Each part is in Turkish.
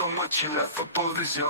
Altında maç ile futbol vizyon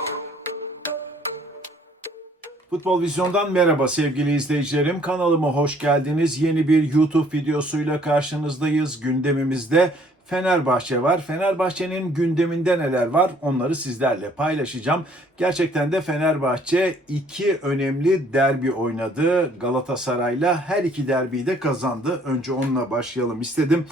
Futbol Vizyon'dan merhaba sevgili izleyicilerim. Kanalıma hoş geldiniz. Yeni bir YouTube videosuyla karşınızdayız. Gündemimizde Fenerbahçe var. Fenerbahçe'nin gündeminde neler var onları sizlerle paylaşacağım. Gerçekten de Fenerbahçe iki önemli derbi oynadı. Galatasaray'la her iki derbiyi de kazandı. Önce onunla başlayalım istedim.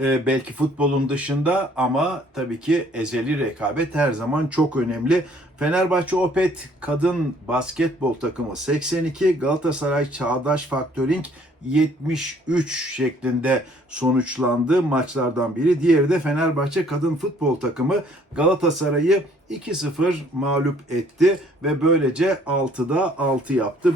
Ee, belki futbolun dışında ama tabii ki ezeli rekabet her zaman çok önemli. Fenerbahçe Opet kadın basketbol takımı 82, Galatasaray Çağdaş Faktörink 73 şeklinde sonuçlandı maçlardan biri. Diğeri de Fenerbahçe kadın futbol takımı Galatasaray'ı 2-0 mağlup etti ve böylece 6'da 6 yaptı.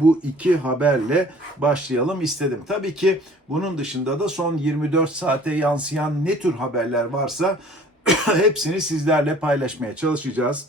Bu iki haberle başlayalım istedim. Tabii ki bunun dışında da son 24 saate yansıyan ne tür haberler varsa hepsini sizlerle paylaşmaya çalışacağız.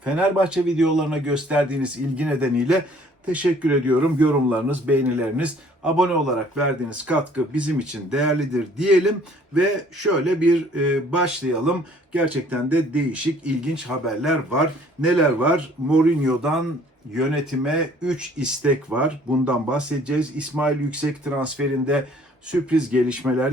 Fenerbahçe videolarına gösterdiğiniz ilgi nedeniyle teşekkür ediyorum. Yorumlarınız, beğenileriniz, abone olarak verdiğiniz katkı bizim için değerlidir diyelim ve şöyle bir e, başlayalım. Gerçekten de değişik, ilginç haberler var. Neler var? Mourinho'dan yönetime 3 istek var. Bundan bahsedeceğiz. İsmail Yüksek transferinde sürpriz gelişmeler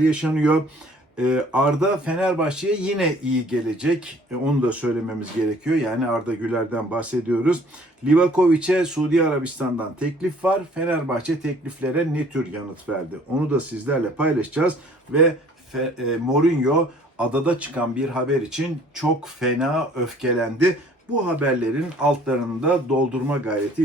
yaşanıyor. Ee, Arda Fenerbahçe'ye yine iyi gelecek. E, Onu da söylememiz gerekiyor. Yani Arda Güler'den bahsediyoruz. Livakovic'e Suudi Arabistan'dan teklif var. Fenerbahçe tekliflere ne tür yanıt verdi? Onu da sizlerle paylaşacağız. Ve e, Mourinho adada çıkan bir haber için çok fena öfkelendi. Bu haberlerin altlarını da doldurma gayreti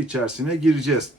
içerisine gireceğiz.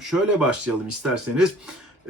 Şöyle başlayalım isterseniz.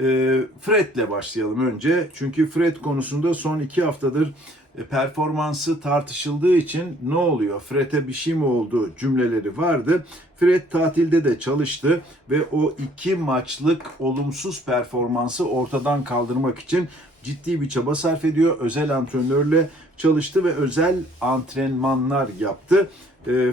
Ee, Fred'le başlayalım önce. Çünkü Fred konusunda son iki haftadır e, performansı tartışıldığı için ne oluyor? Fred'e bir şey mi oldu cümleleri vardı. Fred tatilde de çalıştı ve o iki maçlık olumsuz performansı ortadan kaldırmak için ciddi bir çaba sarf ediyor. Özel antrenörle çalıştı ve özel antrenmanlar yaptı. E,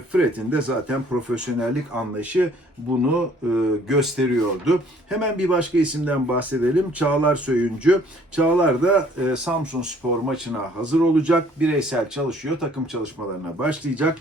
Fred'in de zaten profesyonellik anlayışı bunu e, gösteriyordu. Hemen bir başka isimden bahsedelim. Çağlar Söyüncü. Çağlar da e, Samsun Spor maçına hazır olacak. Bireysel çalışıyor. Takım çalışmalarına başlayacak.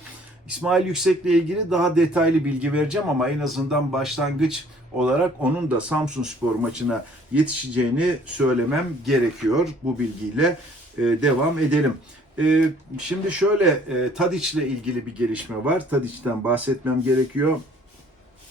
İsmail Yüksek'le ilgili daha detaylı bilgi vereceğim ama en azından başlangıç olarak onun da Samsun Spor maçına yetişeceğini söylemem gerekiyor. Bu bilgiyle e, devam edelim. E, şimdi şöyle e, Tadiç'le ilgili bir gelişme var. Tadiç'ten bahsetmem gerekiyor.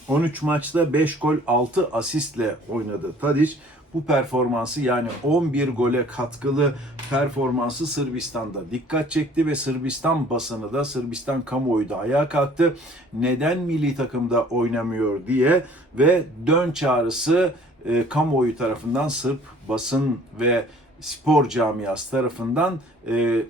13 maçta 5 gol 6 asistle oynadı Tadiç. Bu performansı yani 11 gole katkılı performansı Sırbistan'da dikkat çekti ve Sırbistan basını da Sırbistan kamuoyu da ayağa kalktı. Neden milli takımda oynamıyor diye ve dön çağrısı e, kamuoyu tarafından Sırp basın ve spor camiası tarafından e,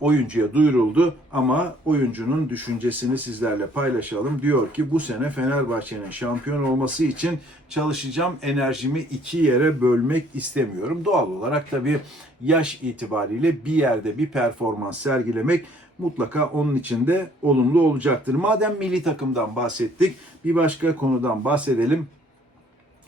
oyuncuya duyuruldu ama oyuncunun düşüncesini sizlerle paylaşalım. Diyor ki bu sene Fenerbahçe'nin şampiyon olması için çalışacağım. Enerjimi iki yere bölmek istemiyorum. Doğal olarak tabii yaş itibariyle bir yerde bir performans sergilemek mutlaka onun için de olumlu olacaktır. Madem milli takımdan bahsettik bir başka konudan bahsedelim.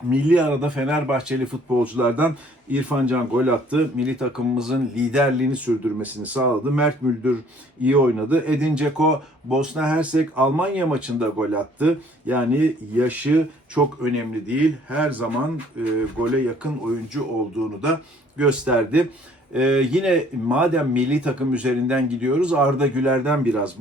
Milli arada Fenerbahçeli futbolculardan İrfan Can gol attı. Milli takımımızın liderliğini sürdürmesini sağladı. Mert Müldür iyi oynadı. Edin Dzeko Bosna Hersek Almanya maçında gol attı. Yani yaşı çok önemli değil. Her zaman e, gole yakın oyuncu olduğunu da gösterdi. Ee, yine madem milli takım üzerinden gidiyoruz Arda Güler'den biraz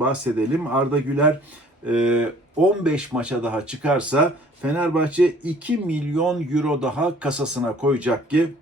bahsedelim. Arda Güler e, 15 maça daha çıkarsa Fenerbahçe 2 milyon euro daha kasasına koyacak ki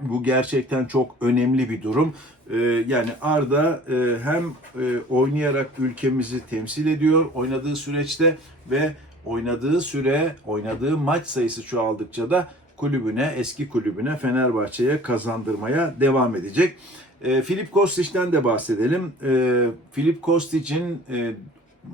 bu gerçekten çok önemli bir durum. Ee, yani Arda e, hem e, oynayarak ülkemizi temsil ediyor oynadığı süreçte ve oynadığı süre, oynadığı maç sayısı çoğaldıkça da kulübüne, eski kulübüne Fenerbahçe'ye kazandırmaya devam edecek. E, Filip Kostic'ten de bahsedelim. E, Filip Kostic'in e,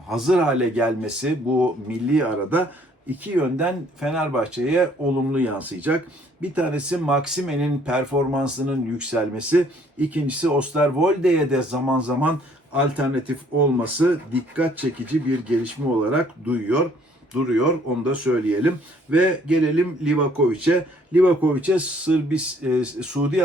hazır hale gelmesi bu milli arada iki yönden Fenerbahçe'ye olumlu yansıyacak. Bir tanesi Maxime'nin performansının yükselmesi, ikincisi Osterwolde'ye de zaman zaman alternatif olması dikkat çekici bir gelişme olarak duyuyor duruyor. Onu da söyleyelim. Ve gelelim Livakovic'e. Livakovic'e Sırbis, e, Suudi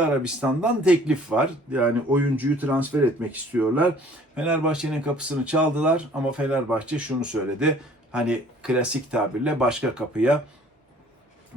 Arabistan'dan teklif var. Yani oyuncuyu transfer etmek istiyorlar. Fenerbahçe'nin kapısını çaldılar ama Fenerbahçe şunu söyledi. Hani klasik tabirle başka kapıya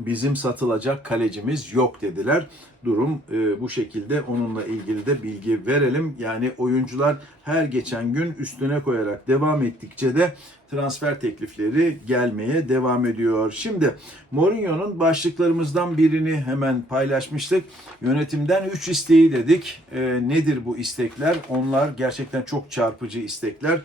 bizim satılacak kalecimiz yok dediler. Durum e, bu şekilde onunla ilgili de bilgi verelim. Yani oyuncular her geçen gün üstüne koyarak devam ettikçe de transfer teklifleri gelmeye devam ediyor. Şimdi Mourinho'nun başlıklarımızdan birini hemen paylaşmıştık. Yönetimden 3 isteği dedik. E, nedir bu istekler? Onlar gerçekten çok çarpıcı istekler.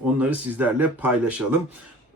Onları sizlerle paylaşalım.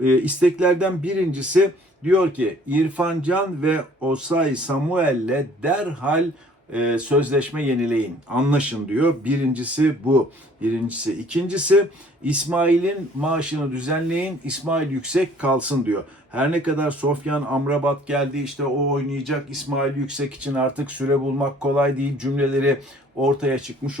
E, isteklerden birincisi diyor ki İrfan Can ve Osay Samuel'le derhal e, sözleşme yenileyin, anlaşın diyor. Birincisi bu. Birincisi. İkincisi İsmail'in maaşını düzenleyin, İsmail yüksek kalsın diyor. Her ne kadar Sofyan Amrabat geldi işte o oynayacak İsmail Yüksek için artık süre bulmak kolay değil cümleleri ortaya çıkmış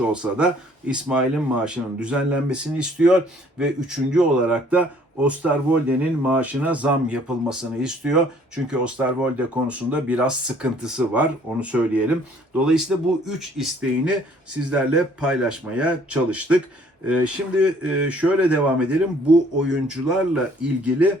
olsa da İsmail'in maaşının düzenlenmesini istiyor ve üçüncü olarak da Osterwolde'nin maaşına zam yapılmasını istiyor. Çünkü Osterwolde konusunda biraz sıkıntısı var onu söyleyelim. Dolayısıyla bu üç isteğini sizlerle paylaşmaya çalıştık. Ee, Şimdi e, şöyle devam edelim. Bu oyuncularla ilgili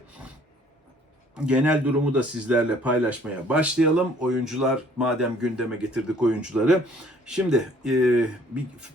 genel durumu da sizlerle paylaşmaya başlayalım. Oyuncular madem gündeme getirdik oyuncuları. Şimdi e,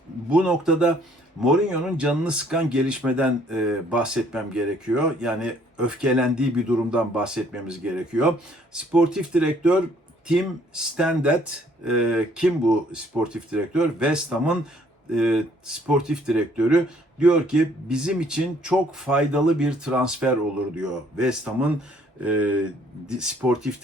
bu noktada Mourinho'nun canını sıkan gelişmeden e, bahsetmem gerekiyor. Yani öfkelendiği bir durumdan bahsetmemiz gerekiyor. Sportif direktör Tim Standard, e, kim bu sportif direktör? West Ham'ın e, sportif direktörü diyor ki bizim için çok faydalı bir transfer olur diyor. West Ham'ın e, sportif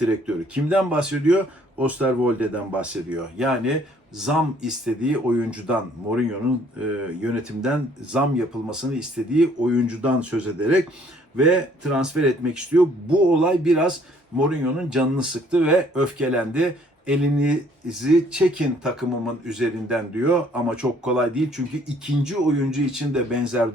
direktörü. Kimden bahsediyor? Osterwolde'den bahsediyor. Yani zam istediği oyuncudan, Mourinho'nun e, yönetimden zam yapılmasını istediği oyuncudan söz ederek ve transfer etmek istiyor. Bu olay biraz Mourinho'nun canını sıktı ve öfkelendi. Elinizi çekin takımımın üzerinden diyor ama çok kolay değil çünkü ikinci oyuncu için de benzer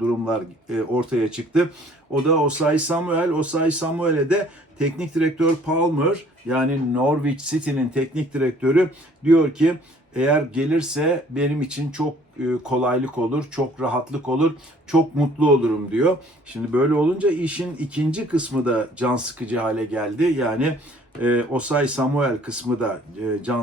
durumlar e, ortaya çıktı. O da Osay Samuel. Osay Samuel'e de teknik direktör Palmer yani Norwich City'nin teknik direktörü diyor ki eğer gelirse benim için çok e, kolaylık olur, çok rahatlık olur, çok mutlu olurum diyor. Şimdi böyle olunca işin ikinci kısmı da can sıkıcı hale geldi. Yani e, Osay Samuel kısmı da e, can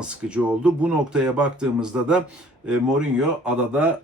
sıkıcı oldu. Bu noktaya baktığımızda da Mourinho adada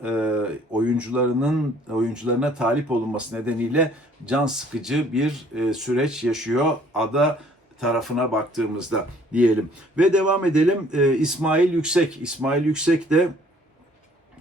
oyuncularının oyuncularına talip olunması nedeniyle can sıkıcı bir süreç yaşıyor. Ada tarafına baktığımızda diyelim. Ve devam edelim. E, İsmail Yüksek. İsmail Yüksek de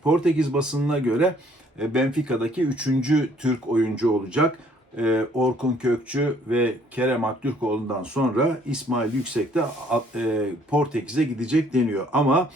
Portekiz basınına göre e, Benfica'daki üçüncü Türk oyuncu olacak. E, Orkun Kökçü ve Kerem Aktürkoğlu'ndan sonra İsmail Yüksek de e, Portekiz'e gidecek deniyor. Ama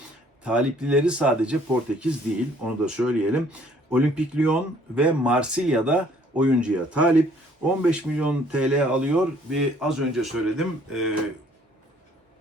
taliplileri sadece Portekiz değil, onu da söyleyelim. Olimpik Lyon ve Marsilya'da oyuncuya talip. 15 milyon TL alıyor ve az önce söyledim e,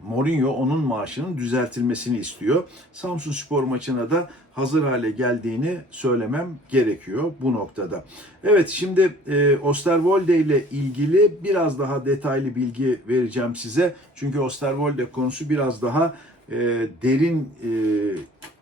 Mourinho onun maaşının düzeltilmesini istiyor. Samsun Spor maçına da hazır hale geldiğini söylemem gerekiyor bu noktada. Evet şimdi e, Osterwolde ile ilgili biraz daha detaylı bilgi vereceğim size. Çünkü Osterwolde konusu biraz daha e, derin e,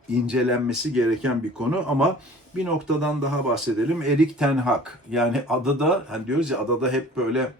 incelenmesi gereken bir konu ama bir noktadan daha bahsedelim. Erik Ten Hag yani adada hani diyoruz ya adada hep böyle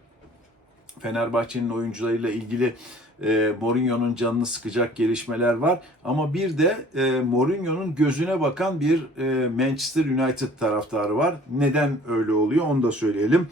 Fenerbahçe'nin oyuncularıyla ilgili e, Mourinho'nun canını sıkacak gelişmeler var. Ama bir de e, Mourinho'nun gözüne bakan bir e, Manchester United taraftarı var. Neden öyle oluyor onu da söyleyelim.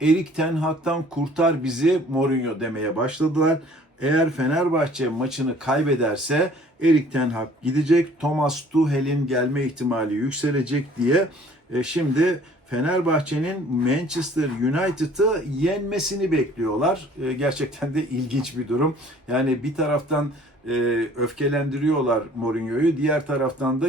Erik Ten Hag'tan kurtar bizi Mourinho demeye başladılar. Eğer Fenerbahçe maçını kaybederse Erik Ten Hag gidecek. Thomas Tuchel'in gelme ihtimali yükselecek diye e, şimdi Fenerbahçe'nin Manchester United'ı yenmesini bekliyorlar. E, gerçekten de ilginç bir durum. Yani bir taraftan e, öfkelendiriyorlar Mourinho'yu, diğer taraftan da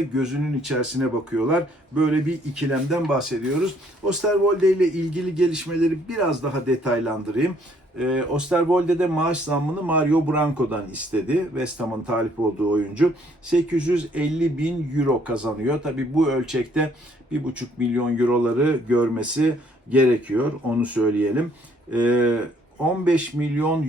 gözünün içerisine bakıyorlar. Böyle bir ikilemden bahsediyoruz. Osterwolde ile ilgili gelişmeleri biraz daha detaylandırayım. E, Osterwolde'de maaş zammını Mario Branco'dan istedi. West Ham'ın talip olduğu oyuncu. 850 bin euro kazanıyor. Tabi bu ölçekte 1,5 milyon euroları görmesi gerekiyor. Onu söyleyelim. E, 15 milyon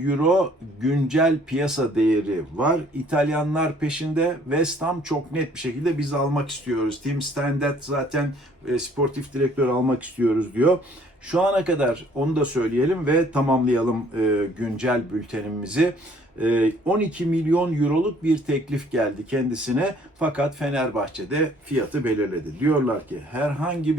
euro güncel piyasa değeri var. İtalyanlar peşinde. West Ham çok net bir şekilde biz almak istiyoruz. Tim Standard zaten e, sportif direktör almak istiyoruz diyor. Şu ana kadar onu da söyleyelim ve tamamlayalım e, güncel bültenimizi. E, 12 milyon euroluk bir teklif geldi kendisine fakat Fenerbahçe'de fiyatı belirledi. Diyorlar ki herhangi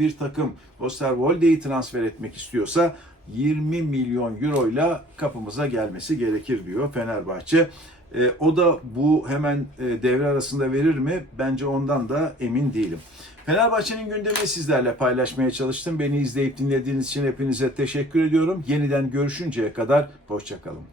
bir takım Osterwolde'yi transfer etmek istiyorsa 20 milyon euroyla kapımıza gelmesi gerekir diyor Fenerbahçe. E, o da bu hemen e, devre arasında verir mi? Bence ondan da emin değilim. Fenerbahçe'nin gündemini sizlerle paylaşmaya çalıştım. Beni izleyip dinlediğiniz için hepinize teşekkür ediyorum. Yeniden görüşünceye kadar hoşçakalın.